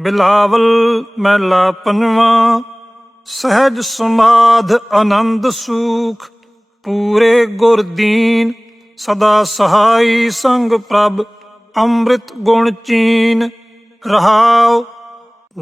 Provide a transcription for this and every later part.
ਬਿਲਾਵਲ ਮਹਿਲਾ ਪੰਜਵਾਂ ਸਹਿਜ ਸਮਾਧ ਆਨੰਦ ਸੂਖ, ਪੂਰੇ ਗੁਰ ਦੀਨ, ਸਦਾ ਸਹਾਈ ਸੰਗ ਪ੍ਰਭ, ਅੰਮ੍ਰਿਤ ਗੁਣ ਚੀਨ, ਰਹਾਉ।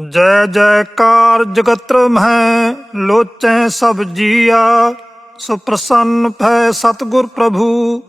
ਜੈ ਜੈਕਾਰ ਜਗਤਰ ਮਹਿ, ਲੋਚੈ ਸਭ ਜੀਆ ਸੋ ਪ੍ਰਸੰਨ ਭੈ ਸਤਗੁਰ ਪ੍ਰਭੂ,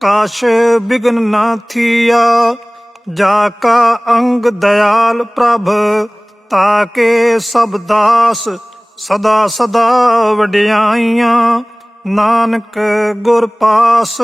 ਕਾਸ਼ ਬਿਗਨ ਨਾ ਥੀਆ। ਜਾ ਕਾ ਅੰਗ ਦਇਆਲ ਪ੍ਰਭ ਤਾਕੇ ਸਭ ਦਾਸ ਸਦਾ ਸਦਾ ਵਡਿਆਈਆਂ। ਨਾਨਕ ਗੁਰ ਪਾਸ,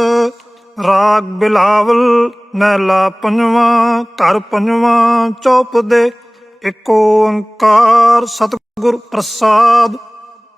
ਰਾਗ ਬਿਲਾਵਲ ਮਹਿਲਾ ਪੰਜਵਾਂ, ਘਰ ਪੰਜਵਾਂ ਚੌਪ ਦੇ, ਇਕ ਓੰਕਾਰ ਸਤਿਗੁਰ ਪ੍ਰਸਾਦ।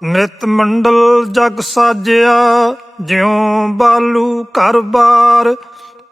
ਨਿਤ ਮੰਡਲ ਜਗ ਸਾਜਿਆ, ਜਿਉ ਬਾਲੂ ਘਰ ਬਾਰ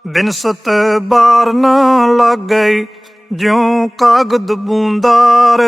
ਬਿਨਸਤ ਬਾਰ ਨਾ ਲੱਗਈ, ਜਿਉ ਕਾਗਦ ਬੂੰਦਾਰ।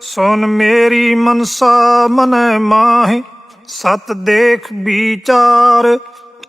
ਸੁਨ ਮੇਰੀ ਮਨਸਾ ਮਨੈ ਮਾਹਿ, ਸਤ ਦੇਖ ਵਿਚਾਰ।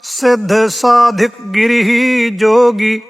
ਸਿੱਧ ਸਾਧਿਕ ਗਿਰਹੀ ਜੋਗੀ,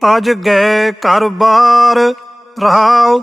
ਤਜ ਗਏ ਘਰ ਬਾਰ। ਰਹਾਉ,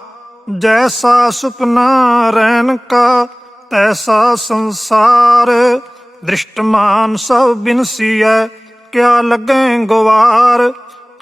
ਜੈਸਾ ਸੁਪਨਾ ਰੈਨ ਕਾ, ਤੈਸਾ ਸੰਸਾਰ। ਦ੍ਰਿਸ਼ਟਮਾਨ ਸਭ ਬਿਨਸੀਐ ਕਿਆ ਲੱਗੈ ਗਵਾਰ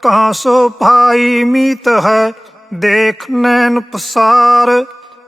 ਕਹਾਂ ਸੋ ਭਾਈ ਮੀਤ ਹੈ, ਦੇਖ ਨੈਣ ਪਸਾਰ।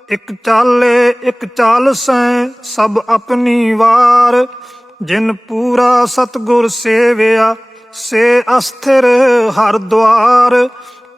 ਇਕ ਚਾਲੇ, ਇਕ ਚਾਲ ਸੈ, ਸਭ ਆਪਣੀ ਵਾਰ। ਜਿਨ ਪੂਰਾ ਸਤਗੁਰ ਸੇਵਿਆ, ਸੇ ਅਸਥਿਰ ਹਰ ਦੁਆਰ।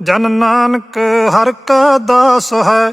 ਜਨ ਨਾਨਕ ਹਰ ਕਾ ਦਾਸ ਹੈ,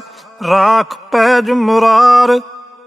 ਰਾਖ ਪੈਜ ਮੁਰਾਰ।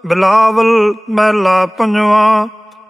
ਬਿਲਾਵਲ ਮਹਿਲਾ ਪੰਜਵਾ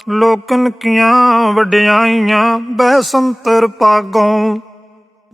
ਲੋਕਨ ਕੀਆਂ ਵਡਿਆਈਆਂ, ਬਹਿ ਸੰਤਰ ਪਾਗੋਂ।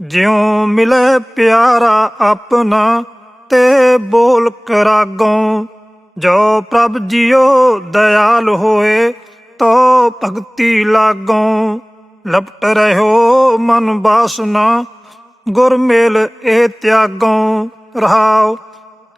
ਜਿਉ ਮਿਲੇ ਪਿਆਰਾ ਆਪਣਾ, ਤੇ ਬੋਲ ਕਰਾਗੋਂ। ਜੋ ਪ੍ਰਭ ਜੀਓ ਦਇਆਲ ਹੋਏ, ਤੋ ਭਗਤੀ ਲਾਗੋਂ। ਲਪਟ ਰਹਿਓ ਮਨ ਬਾਸਨਾ, ਗੁਰ ਮੇਲ ਇਹ ਤਿਆਗੋਂ। ਰਹਾਉ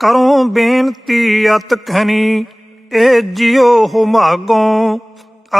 ਕਰੋ ਬੇਨਤੀ ਅਤ ਖਨੀ ਇਹ ਜਿਉ ਹੁਮਾਗੋਂ।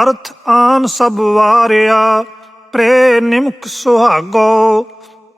ਅਰਥ ਆਨ ਸਭ ਵਾਰਿਆ ਪ੍ਰੇ ਨਿਮਕ ਸੁਹਾਗੋ।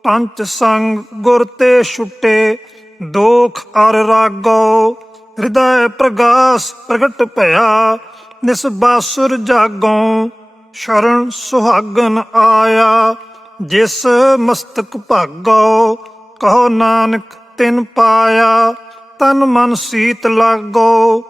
ਪੰਚ ਸੰਗ ਗੁਰ ਤੇ ਛੁੱਟੇ, ਦੋਖ ਅਰ ਰਾਗੋ। ਹਿਰਦੈ ਪ੍ਰਗਾਸ ਪ੍ਰਗਟ ਭਇਆ ਨਿਸਬਾਸੁਰ ਜਾਗੋ। ਸ਼ਰਨ ਸੁਹਾਗਨ ਆਇਆ, ਜਿਸ ਮਸਤਕ ਭਾਗੋ। ਕਹੋ ਨਾਨਕ ਤਿਨ ਪਾਇਆ, ਤਨ ਮਨ ਸੀਤ ਲਾਗੋ।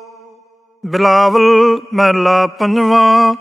ਬਿਲਾਵਲ ਮਹਿਲਾ ਪੰਜਵਾਂ,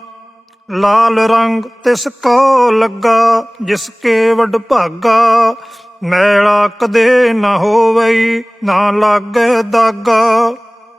ਲਾਲ ਰੰਗ ਤਿਸ ਕੋ ਲੱਗਾ, ਜਿਸ ਕੇ ਵਡ ਭਾਗਾ, ਮੈਲਾ ਕਦੇ ਨਾ ਹੋਵਈ, ਨਾ ਲਾਗੇ ਦਾਗਾ।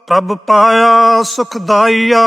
ਪ੍ਰਭ ਪਾਇਆ ਸੁਖਦਾਈਆ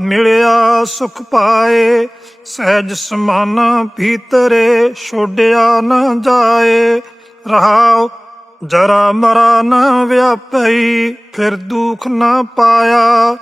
ਮਿਲਿਆ ਸੁਖ ਪਾਏ, ਸਹਿਜ ਸਮਾਨਾ ਭੀਤਰੇ ਛੋੜਿਆ ਨਾ ਜਾਏ। ਰਹਾਉ ਜਰਾ ਮਰਾ ਨਾ ਵਿਆਪਈ, ਫਿਰ ਦੁਖ ਨਾ ਪਾਇਆ।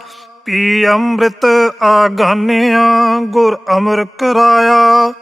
ਪੀ ਅੰਮ੍ਰਿਤ ਆਗਾਨਿਆ, ਗੁਰ ਅਮਰ ਕਰਾਇਆ।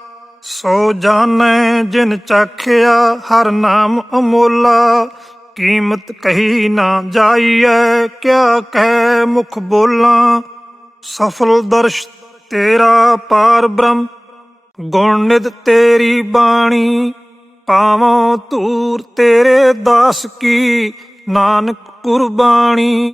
ਸੋ ਜਾਣੈ ਜਿਨ ਚਾਖਿਆ, ਹਰ ਨਾਮ ਅਮੋਲਾ। ਕੀਮਤ ਕਹੀ ਨਾ ਜਾਈਐ, ਕਿਆ ਕਹਿ ਮੁਖ ਬੋਲਾਂ। ਸਫਲ ਦਰਸ਼ ਤੇਰਾ ਪਾਰ ਬ੍ਰਹਮ, ਗੁਣ ਨਿਧ ਤੇਰੀ ਬਾਣੀ। ਪਾਵੋ ਧੂਰ ਤੇਰੇ ਦਾਸ ਕੀ ਨਾਨਕ ਕੁਰਬਾਨੀ।